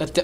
เออจะ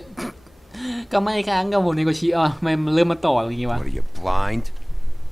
ก็ไม่ค้างกับผมในโกชิอะทำไมมันเริ่มมาต่ออย่างงี้วะ What are you blind?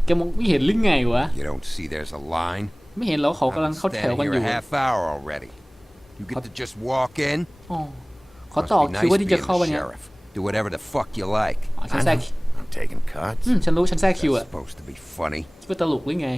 แกมองไม่เห็นหรือไงวะ You don't see there's a line? ไม่เห็นแล้วเขากำลังเข้า I've แถ been วกัน standing อ here ยู่ a half hour already. You get to just walk in? อ๋อเขา Must ต่อ be คิว nice ว่าที่จะ being เข้า the วันเนี้ย sheriff. Do whatever the fuck you like. อ๋อฉันแทรก I'm taking cuts. อืมฉันรู้ฉันแทรกคิว That's อะ supposed to be funny. คิดว่าตลกหรือไง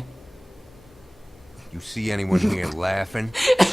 You see anyone here laughing,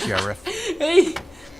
sheriff? เฮ้ย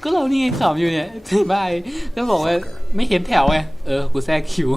ก็เรานี่ไงขำอยู่เนี่ยบายแล้วบอกว่าไม่เห็นแถวไง เออ กูแทรกคิว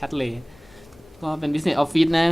ชัดเลย ก็เป็น business office นะ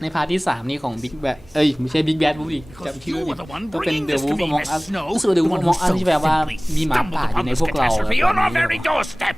ในพาร์ทที่ 3 นี่ของ Big Bad เอ้ย ไม่ใช่ Big Bad Movie จำชื่อ you ผิด were the one ก็เป็น bringing The this to Wolf me, Among Miss Us Snow. รู้สึกว่า The The Wolf one Among who Us so ที่แปลว่า simply มีหมา stumbled ป่าอยู่ upon ใน this พวกเรา catastrophe on our แบบ very นี้ doorstep.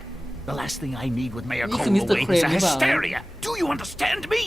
The last thing I need with Mayor นี่คือ Cole Mr. away is Crane a หรือเปล่า hysteria. Do you understand me?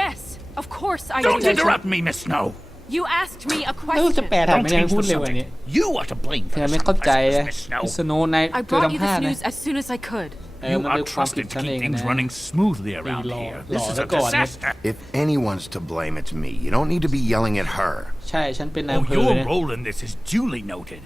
Yes, of course I Don't do. interrupt me, Miss Snow. You asked me a แล้วจะ question. แปลทัน Don't ไหมเนี่ย change พูด the เร็วกว่านี้ subject. You are to blame เธ for อ this ไม่เข้าใจ unpleasantness, อะ Miss Snow. สโนว์ใน I เธอ brought you ทำท่า this นะ news as soon as I could. เออ You มัน are เป็นความผิด trusted to ฉันเอง keep things นะ running smoothly around law- here. law This is a record, Nick. disaster. If anyone's to blame, it's me. You don't need to be yelling at her. ใช่ ฉันเป็นนาย Oh, อำเภอ your นะ role in this is duly noted.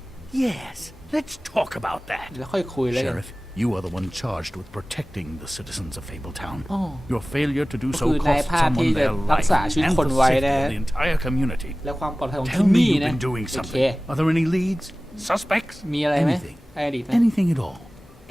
Yes, let's talk about that. แล้วค่อยคุยแล้วกัน Sheriff, you are the one charged with protecting the citizens of Fabletown. Oh. Your failure to do ก็ so คือนาย cost ภาพที่ someone จะ their รัก life ษาชีวิต and คน the ไว้ safety นะ of the entire community. และความปลอดภัยของ Tell ที่ me นี่ you've นะ been doing โอเค something. Are there any leads? Suspects? มีอะไรไหม Anything. ไออดีตไหม Anything at all.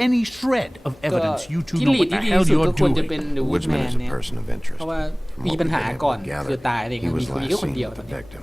Any shred of ก็ evidence you two ที่ know ลีด what ที่ the ดี hell ที่สุด you're ก็ควรจะเป็น doing. The The Woodsman Woodman is a เนี่ย person of interest. เพราะว่า From มี what ปัญ we've หา been able ก่อน to gather, คือตายเอง he มี was คนมี last แค่คน seen เดียว with ตอน the นี้ victim.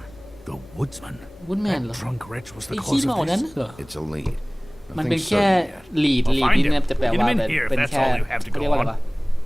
The woodsman. Woodman That เหรอ drunk wretch was ไอ้ the ขี้ cause เมา of นั้น this. เหรอ It's a lead. มันเป็น Nothing แค่ certain yet. ลีด Well, ลีด find นี่ him. เนี่ยจะแปล Get him ว่า in แบบ here if เป็น that's แค่ all you have to เขา go เรียกว่าอะไร on. วะ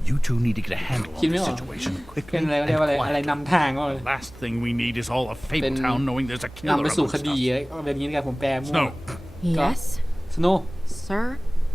You two need to get a handle คิด on ไม่ the ออก situation เป็ quickly นอะไร and เรียกว่าอะไรอะไร quietly. นำทางก็ The last thing we need is all of Fabletown knowing there's a นำ killer ไปสู่ amongst คดี us. อะไรก็แบบนี้กันผมแปลมั่ว Snow, Yes, สโน sir.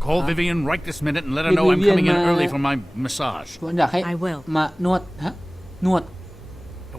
call Vivian right this minute and let her Vivian know I'm coming in ma- early for my massage. วันอยากให้ I will. มานวดฮะนวด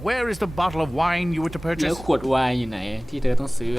Where is the bottle of wine you were to แล้ว purchase? ขวดไวน์อยู่ไหนที่เธอต้องซื้อ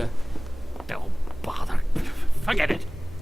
Oh, bother. Forget it.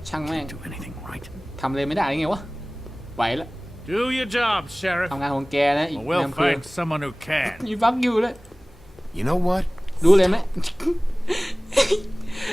ช่างแม่ง Do anything right. ทำเลยไม่ได้ยังไงวะไหวละ Do your job, Sheriff. ทำงานของแกนะอีก Or แน we'll อำเภอ find someone who can. มีฟักอยู่เลย You know what? รู้เลยไหม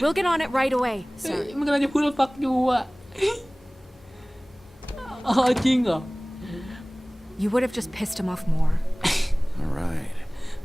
We'll get on it right away, เอ้ย sir. มันกำลังจะพูดว่าฟักอยู่อะ อ๋อจริงเหรอ You would have just pissed him off more. All right.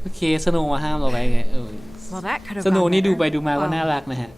โอเคสโนว์มาห้ามเราไว้ไงเออ Well, that could have สโนว์ gone นี่ดู better. ไปดูมาก็ Well, น่ารักนะฮะ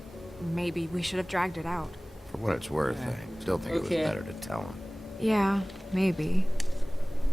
Maybe we should have dragged it out. For what it's worth, I still think it Okay. was better to tell him. Yeah, maybe.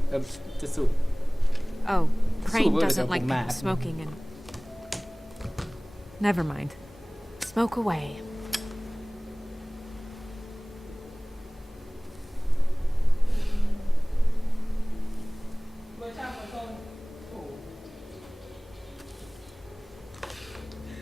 เออจะสูบ Oh, Crane Super, doesn't like double people mad. smoking and. Never mind. Smoke away.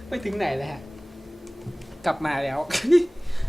ไปถึงไหนแล้วฮะ กลับมาแล้ว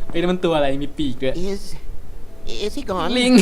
เฮ้ยแล้วมันตัวอะไรมีปีกด้วย Is is he gone? ลิง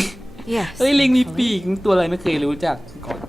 Yes. เฮ้ยลิงมี thankfully. ปีกมันตัวอะไรไม่เคยรู้จักก่อน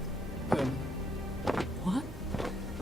เอิ่ม what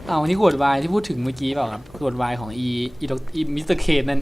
เอาอันนี่ขวดไวน์ที่พูดถึงเมื่อกี้เปล่าครับขวดไวน์ของอีอีดอกอีมิสเตอร์เคนนั่น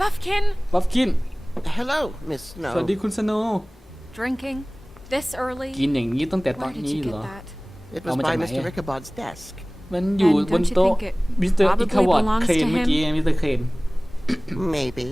Buffkin, บัฟกิน Hello, Miss สวัส Snow. ดีคุณสโนว์ drinking this early. กินอย่างนี้ตั้งแต่ตอน Where did นี้ you เหร get อ that? It Oh, was macam by mana Mr. ya? Ichabod's desk. มันอยู่ And บน don't you โต๊ะ think it มิสเตอร์ probably อิคาวอร์ด belongs เครน to เมื่อ him? กี้มิสเตอร์เคน Maybe.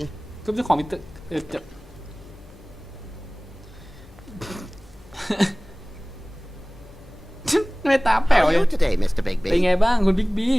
ก็เจ้าของมิสเตอร์เออจะไม่ตาแป๋ว How are เลย you today, Mr. เป็นไง Bigby? บ้างคุณบิ๊กบี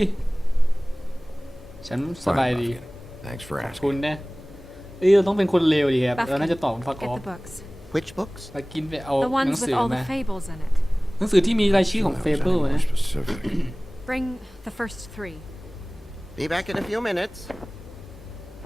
ฉันส Fine, บายดี Buffkin. Thanks for ขอบ asking. คุณนะเอ้ยเราต้องเป็นคนเลวดีครับ Buffkin, เราน่าจะตอบฟักอ Get อฟ the books. Which books? ไปกินไปเอา The หนั ones งสื with อ all มา the fables in it. หนังสือที่มีรายชื่อของ That เฟ was เบิล any more นะ specific. Bring the first three. Be back in a few minutes.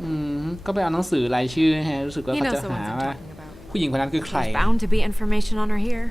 อืมก็ไปเอาหนังสือรายชื่อนะฮะรู้สึกว่า He เขา knows จะ the หา ones I'm ว่า talking about. ผู้หญิงคนนั้นคือใคร There's bound to be information on her here.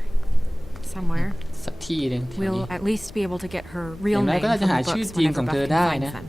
Somewhere. สักที่หนึ่งแถวนี้ We'll at least be able to get her real อย่างน้อย name ก็น่า from จะหา the ชื่อ books จริง whenever ของเธอ Buffkin ได้ finds นะ them.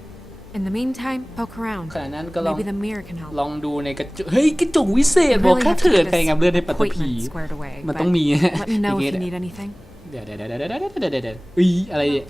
In the meantime, poke around. ขณะนั้นก็ลอง Maybe the mirror can help. ลองดูในกระจกเฮ้ย กระจกวิเศษ We บอก really ถ้า have to เถิด get ใครงับ this เลือดในปัตตภี appointment squared away. มัน but ต้องมี Let me know อย่าง if งี้ you แหละ need anything. เดี๋ยวเดี๋ยวเดี๋ยวเดี๋ยวเดี๋ยวเดี๋ยวเดี๋ยวเดี๋ยวอุ้ยอะไรเนี่ย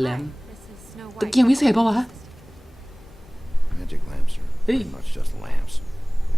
แหลม This is Snow ตะเกียงวิเศษปะวะ Magic lamps are Hey. pretty much just lamps.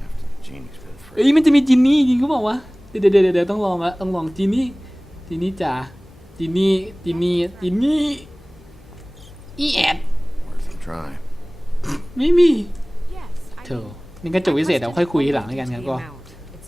After the genie's been เอ้ย free. มันจะมีจินนี่จริงก็บอกว่าเดี๋ยวเดี๋ยวเดี๋ยวเดี๋ยวต้องลองละต้องลองจินนี่จินนี่จ๋าจินนี่จินนี่จินนี่อีแอด Worth a try. ไม่มี Yes, I เธอนี่กระจกวิเศษเดี๋ยวค่อยคุยทีหลังแล้วกันครับก็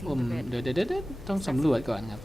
ผม seemed a bit เดี๋ยวเดี๋ยวเดี๋ยวต้องสำรวจก่อนครับ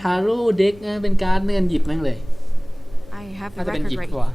ทาโร่เด็กนะเป็นการ์ดเนื่อนหยิบแม่งเลย I have น่า the จะเป็นห record ยิบ right กว่า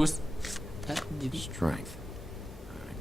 use หยิบ Strength.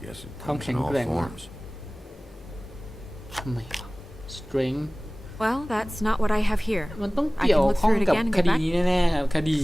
I guess it Không comes in thành all rèn mà. forms. ทำไมวะ strength Well, that's not what I have here. มันต้องเกี่ยวข้องกับ I can look through it again and ค get ดี back นี้แน่ๆครับคดี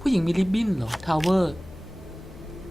ผู้หญิงมีริบบิ้นเหรอ ทาวเวอร์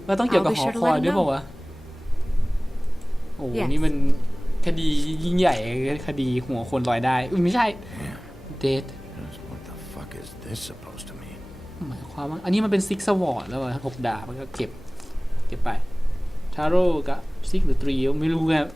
เราต้องเกี่ยวกับ I'll ห be อ sure to คอย let him ด้วย know เปล่าวะ โอ้โห Yes นี่มันคดียิ่งใหญ่คดีหัวคนลอยได้ อุ๊ยไม่ใช่เดท Just What the fuck is this supposed to mean? หมายความว่าอันนี้มันเป็นซิกสวอร์ดแล้วหกดาบมันก็เก็บ เก็บไปทาโร่กับซิกหรือตรีไม่รู้อะ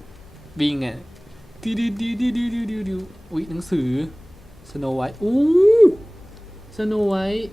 วิ่งอะดิดิดิดิดิดิดิดิอุ้ยหนังสือสโนไวท์อู้สโนไวท์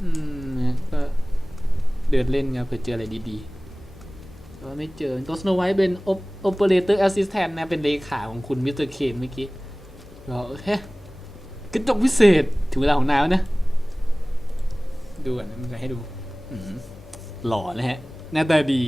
อืมก็เดินเล่นไงเผื่อเจออะไรดีๆแต่ว่าไม่เจอตัวสโนไวท์เป็นโอเปอเรเตอร์แอสซิสแตนต์นะเป็นเลขาของคุณมิสเตอร์เคนเมื่อกี้ก็โอเค กระจกวิเศษถึงเวลาของนายแล้วนะ ดูอะมันจะให้ดูอืมหล่อนะฮะ หน้าตาดี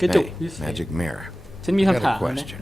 กระจก Hey, วิเศษ magic mirror. ฉันมี I คำ got ถาม a นะ question.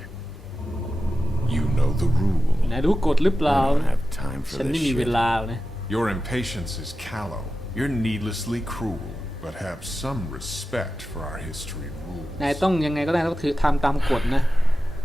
You know the rule. นายรู้กฎหรือเปล่า I don't have time for ฉัน this ไม่มีเว shit. ลานะ Your impatience is callow. You're needlessly cruel, but have some respect for our history and rules. นายต้องยังไงก็ได้ต้องถือทำตามกฎนะ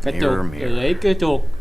กระจก Mirror, mirror. เอ๋ยกระจก If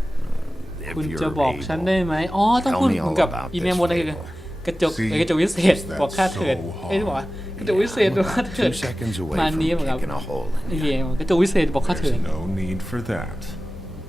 คุณ you're จะบอกฉัน able, ได้ไหมอ๋อ ต้อง tell พูด me เหมือน all กับ about อีเมล this หมดเลย fable. กระจก See, เอ้ยกระจกวิเศษ that's บอกค่าเถิด so เอ้ยบอกว่ากระจกวิเศษบอกค่าเถิด two seconds away มา from นี้เหมือนกับ kicking a hole ไอ้ in เหี้ you. ยกระจกวิเศษบอกค่าเถิด There's no need for that.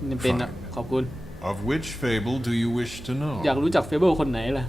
นี่เป็นอะขอบคุณ Of which fable do you wish to know? อยากรู้จักเฟเบิลคนไหนล่ะ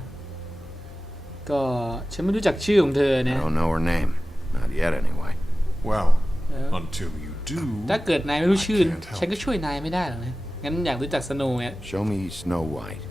ก็ฉันไม่รู้จักชื่อของเธอ I นะ don't know her name. Not yet, anyway. Well, Yeah. until you do, ถ้าเกิดนายไม่รู้ชื่อ I can't help ฉันก็ช่วยนายไม่ได้หรอกนะ งั้นอยากรู้จักสโนว์เนี่ย Show me Snow White.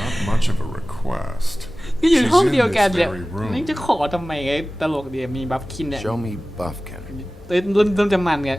not much of a request. ก็อยู่ She's ห้อง in เดียวกัน this เนี่ย very room. นี่จะขอทำไมไงตลกเดียวมีบัฟคินเนี่ย Show me Buffkin. เต้นเริ่มเริ่มจะมันไง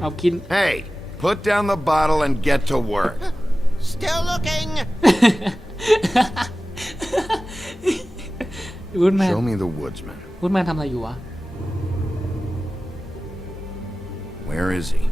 เอาคิน Hey, put down the bottle and get to work. Still looking. วูดแมน Show me the woodsman. วูดแมนทำอะไรอยู่วะ Where is he?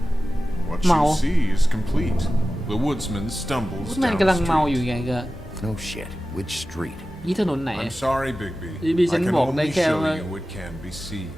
What Mao. you see is complete. The woodsman วู stumbles ดแมน down กำลัง the เมาอยู่ street. ไงก็ No shit. Which street? นี่ถนนไหน I'm sorry, Bigby. Bigby, I ฉัน can บอกได้ only แค่ show ว่า you what can be seen.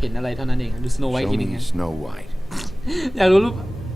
เห็นอะไรเท่านั้นเอง ดูสโนไวท์ Show ทีนึง me ไง Snow White. อยากรู้รูป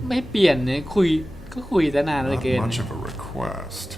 ไม่เปลี่ยนเนี่ยคุยก็คุยแต่นานเหลย Not เกิน much of a request.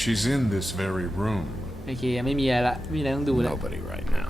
She's in this very room. โอเค ไม่มีอะไรละไม่มีอะไรต้องดูแล้ว Nobody right now.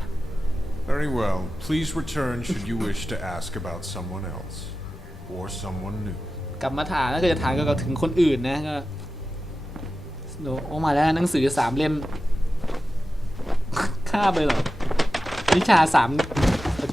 Very well. Please return should you wish to ask about someone else or someone new. กลับมาถามถ้าเกิดจะถามเกี่ยวกับถึงคนอื่นนะก็โนโอ้มาแล้วหนังสือสามเล่มข้าไปเหรอวิชาสาม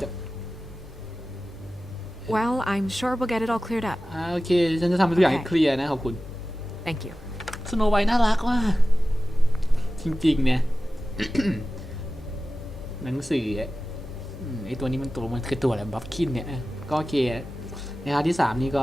จะ Well, I'm sure we'll get it all cleared up. อ่าโอเค ฉันจะทำทุกอย่างให้เคลียร์นะขอบคุณ Thank you. สโนไวท์น่ารักว่ากจริงๆเนี่ย หนังสืออะอืม ไอตัวนี้มันตัวมันคือตัวอะไรบัฟคินเนี่ยอะก็โอเคในพาร์ทที่สามนี่ก็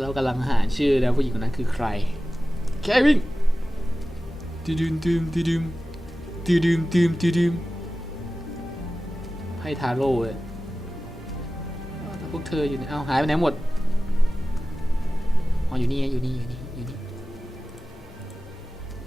เรากำลังหาชื่อแล้วผู้หญิงคนนั้นคือใครเควินตีดึมตีมตีดึมตีดึมตีมตีดึมไพ่ทาโร่เลยอ้าวแต่พวกเธออยู่ไหนเอ้าหายไปไหนหมดอ๋ออยู่นี่ไงอยู่นี่อยู่นี่อยู่นี่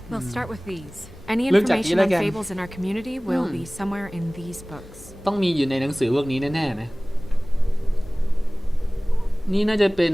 We'll start with these. Any Look, Jackie, information on again. fables in our community will Hmm. be somewhere in these books. ต้องมีอยู่ในหนังสือพวกนี้แน่ๆนะ นี่น่าจะเป็น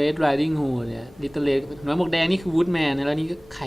Red Riding Hood เนี่ย Little Red หนวดหมวกแดงนี่คือ Woodman นะแล้วนี่ก็ใคร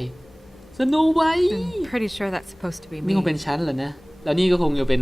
Snow White I'm pretty sure that's supposed to be นี่ค me. งเป็นชั้นเหรอนะ แล้วนี่ก็คงจะเป็น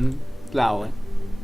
เราอะ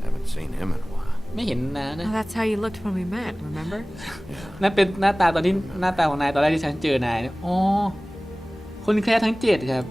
Haven't seen him in a while. ไม่เห็นนะนะ Oh, that's how you looked when we met, remember? นั่นเป็นหน้าตาตอนที่หน้าตาของนายตอนแรกที่ฉันเจอนายเนี่ยอ๋อ คนแค่ทั้งเจ็ดครับ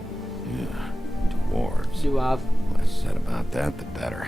Dwarves. ดูวา Less said about that, the better.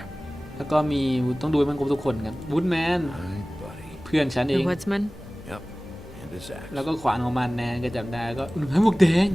แล้วก็มีต้องดูให้มันครบทุกคนครับ Woodman My buddy เพื่อนฉันเอ The ง woodsman? and his axe. แล้วก็ขวานของมันนะก็จำได้ก็หนุ่มหมวกแดง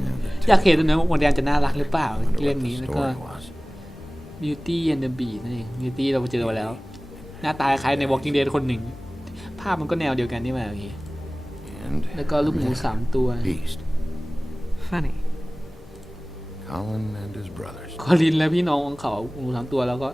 อยากเห็นหนุ่มหมวกแดงจะน่ารักหรือเปล่า Wonder เรื่อง what นี้ the แล้วก็ story was. Beauty and the Beast นั่นเอง Beauty เราไปเจอมาแล้ว หน้าตาคล้ายใน Walking Dead คนหนึ่ง ภาพมันก็แนวเดียวกันนี่หว่าโอเค And แล้วก็ลูกหมูสามตัว beast. Funny. Colin and his brothers. คอลินและพี่น้องของเขาหมูสามตัวแล้วก็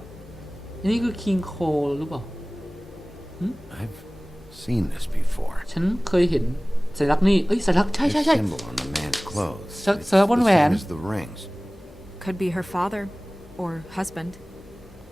อันนี่คือคิงโคหรือเปล่า I've seen this before. ฉันเคยเห็นสัญลักษณ์นี่ เอ้ยสัญลักษณ์ใช่ใช่ This ใช่ symbol on the man's clothes. Sa- It's sa the bôn same vẹn. as the rings. Could be her father or husband.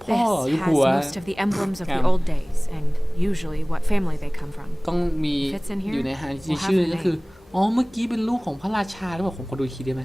พ่อ This หรือ has ผัว most of the emblems of the Yeah. old days and usually what family they come from. ต้องมี Fits in here? อยู่ในหา We'll ที่ have ชื่อ her ก็ name. คือ อ๋อ เมื่อกี้เป็นลูกของพระราชาหรือเปล่าผมขอดูอีกทีได้ไหม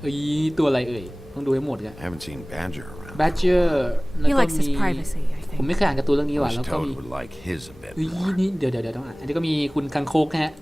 เอ้ยตัวอะไรเอ่ย ต้องดูให้หมดกัน I haven't seen Badger around. แบ d เจอร์แล้ว He ก็ likes มี his privacy, I ผม think. ไม่เคยอ่านการ์ตูนเรื่องนี้ว่ะ Wish แล้วก็ Toad มี would like his a bit เฮ้ย more. นี่เดี๋ยวเดี๋ยวเดี๋ยวต้องอ่าน อันนี้ก็มีคุณคังโคกฮะ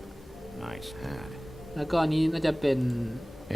Nice hat. แล้วก็อันนี้น่าจะเป็น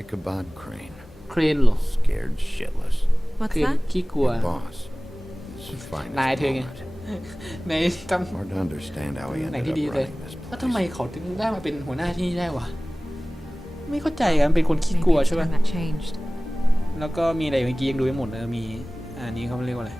Ichabod Crane. เครนเหรอ Scared shitless. เค What's รน that? ขี้กลัว Boss. His finest นายเธอไง moment. ในจ Hard to understand how he ำไหน ended ที่ up ดีเลย running this แล้วทำไม place. เขาถึงได้มาเป็นหัวหน้าที่นี่ได้วะ ไม่เข้าใจกันเป็นคนขี้ Maybe กลัว it's ใช่ไหม time that changed. แล้วก็มีอะไรเมื่อกี้ยังดูไม่หมดเลยมีอันนี้เขาเรียกว่าอะไร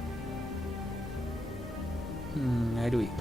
อืมให้ดูอีก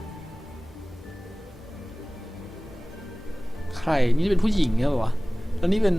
ใครนี่เป็นผู้หญิงเนี่ยเหรอวะ แล้วนี่เป็น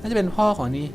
น่าจะเป็นพ่อของนี่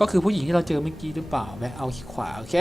ก็คือผู้หญิงที่เราเจอเมื่อกี้หรือเปล่าแบกเอาขี้ขวาโอเค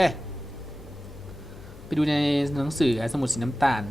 ไปดูในหนังสือสมุดสีน้ำตาล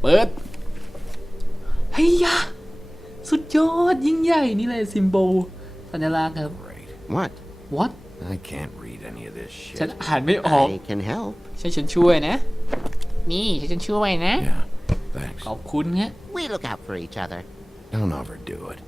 เปิดเฮียสุดยอดยิ่งใหญ่นี่เลยซิมโบลสัญลักษณ์ครับ Great. What? what I can't read any of this ฉัน shit. อ่านไม่ออก I can help. ใช่ฉันช่วยนะ นี่ใช่ฉันช่วยนะ Yeah. Thanks. ขอบคุณฮะ We look out for each other. Don't overdo it.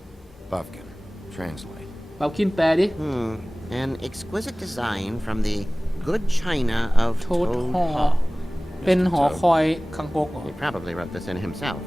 Buffkin, translate. เราขึ้นแปลดิ Hmm. An exquisite design from the good china of โทษ Toad หอ Hall. เป็นหอคอยคังคกเหรอ He probably wrote this in himself.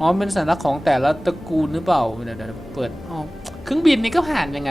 อ๋อ เป็นสัญลักษณ์ของแต่ละตระกูลหรือเปล่า เดี๋ยวเดี๋ยวเปิดอ๋อเครื่องบินนี่ก็ผ่านยังไง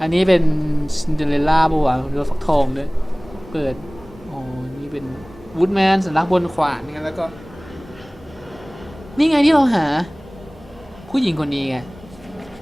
อันนี้เป็นซินเดอเรลล่าปะวะเรือฟักทองด้วย เปิด อ๋อ นี่เป็นวูดแมนสัญลักษณ์บนขวานนี่แล้วก็ นี่ไงที่เราหา ผู้หญิงคนนี้ไง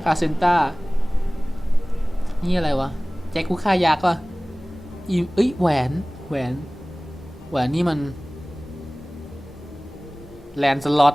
คาเซนต้า นี่อะไรวะ แจ็คคุค่ายักษ์วะ อีเอ้ยแหวนแหวน แหวนนี่มัน แลนสล็อต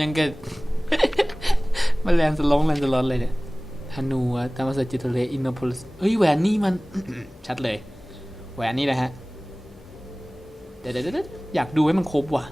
ยังกับมันแลนสลงแลนสล็อตเลยเนี่ยฮานูอะตามภาษาจิตทะเลอินโนโพลิสเอ้ยแหวนนี่มัน ชัดเลย แหวนนี่นะฮะเดี๋ยวเดี๋ยวเดี๋ยวอยากดูให้มันครบว่ะ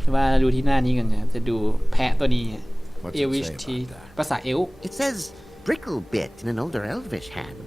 แต่ว่าดูที่หน้านี้กันนะจะดูแพะตัวนี้ What's เอ it วิช say ที about that? ภาษาเอล It says bricklebit in an older elvish hand.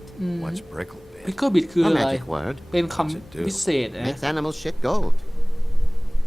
What's bricklebit? พิกเกอร์บิดคือ A อะไร magic word. เป็น What's it คำ do? พิเศษนะ Makes animals shit gold.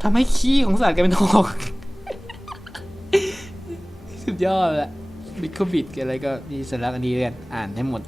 ทำให้ขี้ของสัตว์กลายเป็นทอง สุดยอดละบิกเกอร์บิดอะไรก็มีสัญลักษณ์อันนี้เรียนอ่านให้หมด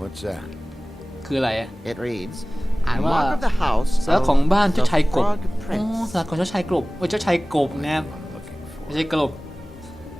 What's that? คืออะไรอะ It reads, อ่าน a ว่า mark of the house สัญลักษณ์ของบ้าน of เจ้า the ชายกบ Frog อ๋อ Prince. สัญลักษณ์ของเจ้าชายกบโอ้ยเจ้าชายกบนะครับ I'm looking ไม่ for. ใช่กบ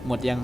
หมดยัง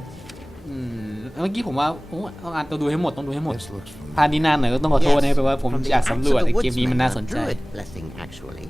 อืมเมื่อกี้ผมว่าโอ้ต้องอ่านต้องดูให้หมดต้องดูให้หมด This looks พา familiar. ร์ทนี้นานหน่อยก็ต้องขอโทษนะ Yes, แปลว่าผม from the อยาก axe สำรวจ of the แต่เกมนี้มัน woodsman, น่า a สนใจ druid blessing, actually.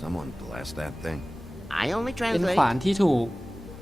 Someone bless that thing. I only เป็น translate. ขวานที่ถูก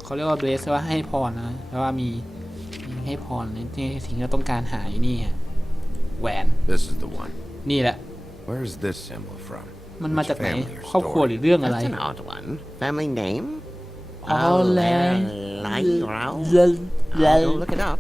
เขาเรียกว่าเบสว่าให้พรนะแปลว่ามีมีให้พรนี่ที่สิ่งที่เราต้องการหาอยู่นี่อะแหวน This is the one. นี่แหละ Where is this symbol from? มันมา Which จากไหน family or ครอบครัวห story? รือเรื่องอะไร That's an odd one. Family name? อ๋อแล Alairao? เ ล I'll go look it up.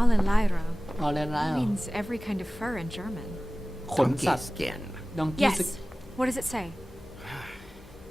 Alelaira อ๋อแลไร means every kind of fur in German. ขนสัต Donkey ว์ skin. ดองกี้ Yes. What does it say?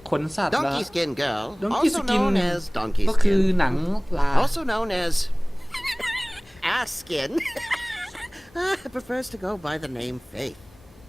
ขนสัตว์แล้ว Donkey skin girl. Donkey also skin known as donkey ก็คือ skin. หนังลา Also known as ass skin. Ah, prefers to go by the name Faith.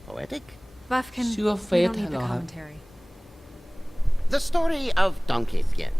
Poetic? Buffkin, Sure, we Faith, don't need the hello. commentary. The story of Donkey Skin.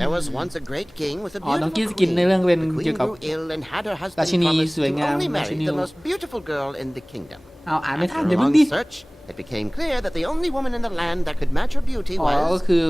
There was once a great king with a อ๋อ beautiful Donkey Skin ใน queen. เรื่องเป็น The เกี่ย queen วกับ grew ill and had her รา husband ชินี promise สวย to งาม only ราชิ marry นี the most beautiful girl in the kingdom. เอาอ่านไม่ทัน After เดี๋ย a วมึง long ดิ search, it became clear that the only woman in the land that could match her beauty อ๋อ ก็ was คือ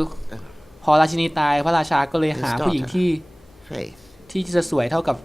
พอราชินีตายพระราชาก็เลยหาผู้หญิงที่ Faith. ที่จะสวยเท่ากับ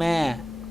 แม่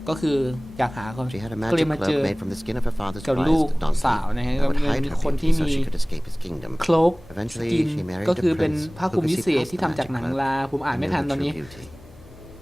ก็คืออยากหาคน She had a ก็เลย magic มาเจอ cloak made from the skin of her father's กับลูก prized donkey สาวนะฮะ that ก็ would เป็น hide her คนที่ beauty so มี she could escape his kingdom. โคลกส Eventually, กิน she married ก็ the คือเป็น prince ผ้าคลุม who พิ could เศ see ษ past ที่ the ทำจาก magic หนัง cloak ลา ผมอ่าน and ไม่ knew ทัน her ตอน true นี้ beauty.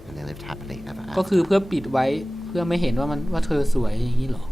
And they lived happily ever ก็ after. คือเพื่อปิดไว้เพื่อไม่เห็นว่ามันว่าเธอสวยอย่างนี้เหรอ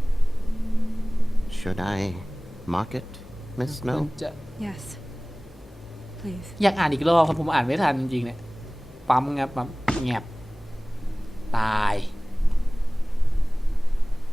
Should I mark it, Miss มัน Snow? จะ Yes. Please. อยากอ่านอีกรอบครับผมอ่านไม่ทันจริงๆเนี่ยปั๊มงับปั๊มแงบตาย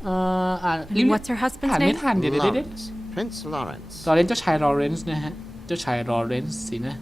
เอ่ออ่าน And what's her husband's อ่านไม่ name? ทันเดี๋ยวเดี๋ยวเดี๋ยว Lawrence. Prince Lawrence. ลอเรนซ์เจ้าชายลอเรนซ์นะฮะ เจ้าชายลอเรนซ์สินะ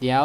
เดี๋ยว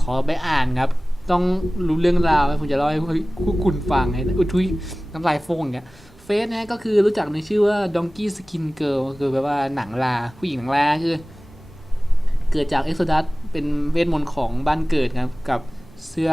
ขอไปอ่านครับ ต้องรู้เรื่องราวให้ผมจะเล่าให้พวกคุณฟังให้อุยทุยน้ำลายฟงเนี่ยเฟสนะก็คือรู้จักในชื่อว่า Donkey Skin Girl คือแปลว่าหนังลา ผู้หญิงหนังลาคือ เกิดจากเอ็กโซดัสเป็นเวทมนต์ของบ้านเกิดครับ กับเสื้อ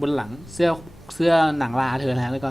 บนหลังเสื้อเสื้อหนังลาเธอนะฮะแล้วก็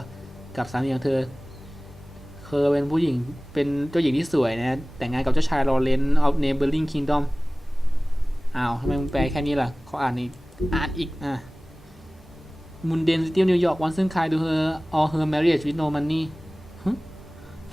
กับสามีของเธอเธอเป็นผู้หญิงเป็นเจ้าหญิงที่สวยนะ แต่งงานกับเจ้าชายลอเรนซ์ออฟเนเบอร์ลิงคิงดอมอ้าวทำไมมึงแปลแค่นี้ล่ะเขาอ่านอีก อ่านอีกอะมุนเดนซิตี้นิวยอร์กวันซึ่งคายดูเธอ all her marriage with no money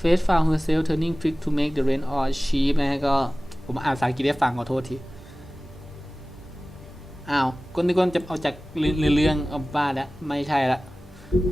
Faith found herself turning trick to make the rent all cheap นะฮะก็ผมอ่านภาษาอังกฤษได้ฟังขอโทษที อ้าวก็นึกว่าจะเอาจากเรื่องเรื่องเอาบ้าแล้ว ไม่ใช่ละ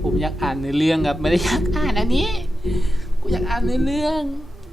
ผมอยากอ่านในอเรื่องครับไม่ได้อยากอ่านอันนี้กูอยากอ่านในอเรื่อง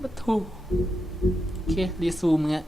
มาถูกโอเครีซูมเงี้ย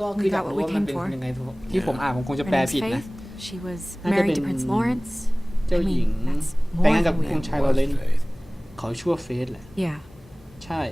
ก็คืออยากรู้ว่ามันเป็นยังไงถูกที่ผมอ่านผมคงจะ Her แปล name's ผิดนะ Faith. She was Had married to been- Prince Lawrence. เจ้า I หญิง mean, that's แต่ง more งานกับ than คุณ we. ชายลอเรนซ์เขาชั่วเฟสแหละ Yeah. ใช่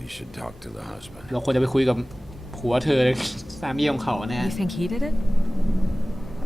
You should talk to the husband. เราควรจะไปคุยกับผัวเธอสามีของเขานะฮะ You think he did it?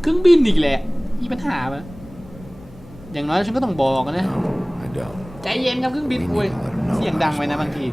เครื่องบินอีกแหละ มีปัญหาปะอย่างน้อยฉันก็ต้องบอกนะ No, I don't. ใจเย็นครับเครื่องบิน We need อุ้ย to let him know เสียงดังไปนะ about บางที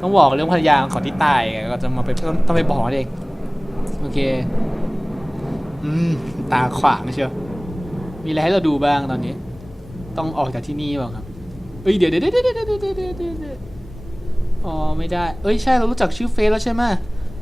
ต้องบอกเรื่องภรรยาของเขาที่ตายไงก็จะมาไปต้องต้องไปบอกเองโอเค อืม ตาขวางเชียวมีอะไรให้เราดูบ้างตอนนี้ ต้องออกจากที่นี่เปล่าครับเอ้ยเดี๋ยวเดี๋ยวเดี๋ยวเดี๋ยวเดี๋ยวเดี๋ยวเดี๋ยวเดี๋ยวเดี๋ยวอ๋อไม่ได้ เอ้ยใช่เรารู้จักชื่อเฟซแล้วใช่ไหม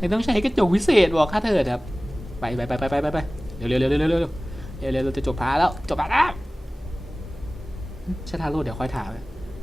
ยังต้องใช้กระจกวิเศษบอกค่าเถิดครับ ไปไปไปไปไปไปไปเร็วเร็วเร็วเร็วเร็วเร็ว เร็วเร็วเร็วเราจะจบพาแล้ว จบพาแล้วชาทาโร่เดี๋ยวค่อยถาม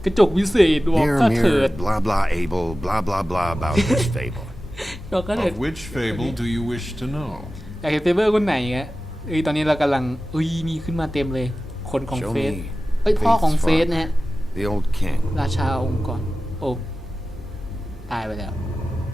กระจกวิเศษบอก Mirror, ค่าเถิด mirror, blah, blah, Abel, blah, blah, blah about this fable. บอกค่าเถิด Of which fable do you wish to know? อยากเห็นเฟเบอร์คนไหนเงี้ยเอ้ยตอนนี้เรากำลังเอ้ยมีขึ้นมาเต็มเลย คนของ Show เฟส me เอ้ยพ่อของ Faith's เฟส father. นะฮะ The old king. ราชาองค์กรโอ้ตายไปแล้ว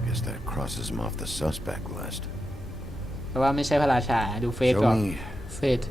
Guess that crosses him off the suspect list. แปลว่าไม่ใช่พระราชาดูเฟสก่อน Show me, เฟส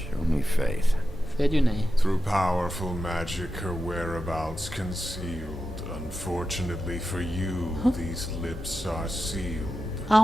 show me faith. เฟสอยู่ไหน Through powerful magic, her whereabouts concealed. Unfortunately for you, these lips are sealed. เอ้า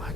What?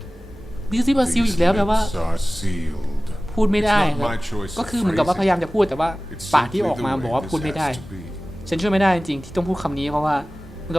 บิวซี่บราซิล These อีกแล้วแปลว่า lips are sealed. พูดไม่ได้ It's not ครับ my choice ก็ of คือเหมือนกับว่าพยายามจะพูดแต่ว่า It's ปากที่ simply ออก the มา way บอกว่า this พูดไม่ได้ has to be. ฉันช่วยไม่ได้จริงๆที่ต้องพูดคำนี้เพราะว่า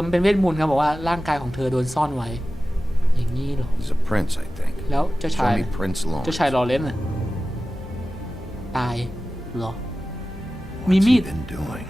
มันเป็นเวทมนต์ครับบอกว่าร่างกายของเธอโดนซ่อนไว้ อย่างนี้เหรอ He's a prince, I think. แล้วเจ้าชาย Show me Prince เจ้า Lawrence. ชายลอเรนซ์น่ะ ตายเหรอ มี What's มี he ด been doing?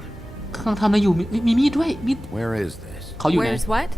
กำลังทำอะไรอยู่มีมีมีดด้วยมีด Where is this? เขาอยู่ไหน Where's what?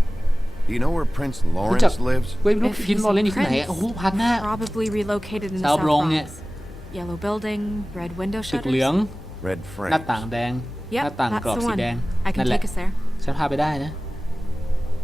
Do you know where Prince รู้ Lawrence จัก lives? เว้ยไม่รู้ If พิน he's ลอ a เรนซ์อยู่ที่ไหน prince, โอ้โหพันหน้า Probably relocated in the Sao South Brong เนี่ย Bronx. Yellow building, red window ตึกเหลือง shutters. Red หน้า frames. ต่างแดงห Yep, น้าต่าง that's กรอบ the สี one. แดง I นั่ can นแหละ take us there. ฉันพาไปได้นะ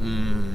อืม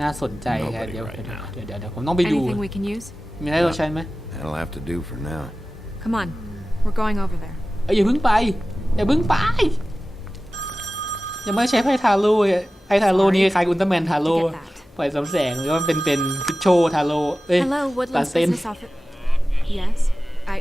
น่าสนใจครับ Nobody เดี๋ยว right now. เดี๋ยวเดี๋ยวเดี๋ยวผมต้องไปดู Anything we can use? มีอะไรเราใช้ไหม That'll have to do for now. Come on. We're going over there. เอ้ยอย่าเพิ่งไปอย่าเพิ่งไปยังไม่ได้ใช้ไพ่ทาโร่เลยไพ่ทาโร่นี่คล้ายๆอุลตร้าแมนทาโร่ Get that. ปล่อยสำแสงหรือว่ามันเป็นเป็นพิชโชทาโร่เอ้ย Hello, Woodlands Basin. Business Office. Yes, I.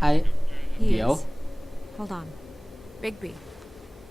ไอ He Deal. is. Hold on. Bigby.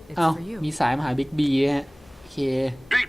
It's เอ้า for you. มีสายมาหาบิ๊กบีฮะโอเค Bigby,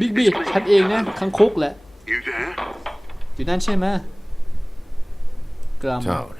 บิ๊กบีชัดเองนะคังคุกแหละ you there? อยู่นั่นใช่ไหมกราม Toad.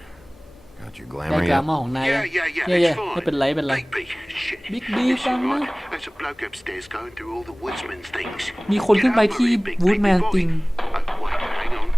Got your ได้ glamour กรา yet? มของนาย Yeah, yeah, yeah, เย่ it's เย่ fine. ไม่เป็นไรไม่เป็นไร Bigby, shit. Big B, Listen, son, right, man. there's a bloke upstairs going through all the woodsman's things. มีคนขึ้นไป Get over ที่ it, Bigby, Woodman boy. Thing Oh, wait, hang on.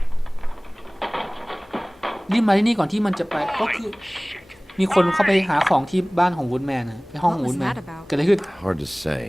รีบมาที่นี่ก่อนที่มันจะไปก็คือ Shit. มีคนเข้าไปหาของที่บ้านของวูดแมนนะไปห้อง What ของ was วูดแมน that about? เกิดอะไรขึ้น Hard to say.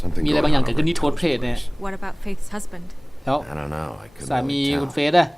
Something มีอะไร going บางอย่าง on เกิดขึ้น over ที่โทษเพลทเนี่ย What about Faith's husband? แล้ว I don't know. I couldn't สามี really คุณ tell. เฟสอะ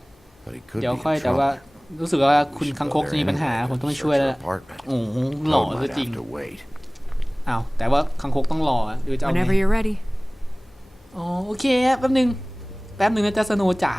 But he could เดี๋ยว be in ค่อยแต่ว่า trouble. รู้สึกว่าคุณ We should คัง go คก there จะมีปัญหา anyway ผมต้องไป to ช่วย search แล้ว her ล่ะ apartment. โอ้โหหล่อ Toad ซะ might จริง have to wait. อ้าวแต่ว่าคังคกต้องหล่ออะดูจะเอาไง Whenever you're ready. อ๋อโอเคแป๊บนึงแป๊บนึงนะจ๊ะสโนว์จ๋า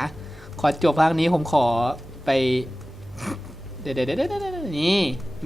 ขอจบภาคนี้ผมขอไป เดี๋ยวเดี๋ยวเดี๋ยวเดี๋ยวเดี๋ยวนี่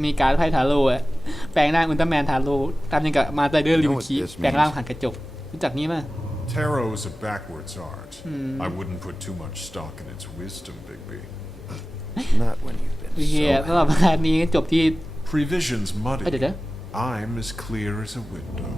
มีการดไพ่ทาโร่อะ แปลงร่างอุลตร้าแมนทาโร่ตามยังกับมาสเตอร์เดอร์ลิว You know what คี this แปลงร่างผ่านกระจกรู้จักนี้มั้ย Tarot is a backwards art. I wouldn't put too much stock in its wisdom, Bigby. Not when you've been โอเค so สำหรับพาร์ทนี้จบที่ Prevision's เอ้ยเดี๋ยว muddy. เดี๋ยว I'm as clear as a window.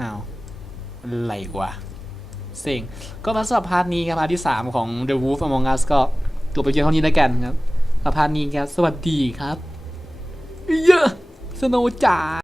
อ้าวอะไรวะเซ็งก็มาสำหรับพาร์ทนี้ครับพาร์ทที่ 3 ของ The Wolf Among Us ก็จบไปเพียงเท่านี้แล้วกันครับสำหรับพาร์ทนี้ครับสวัสดีครับเยอะ สโนว์จ๋า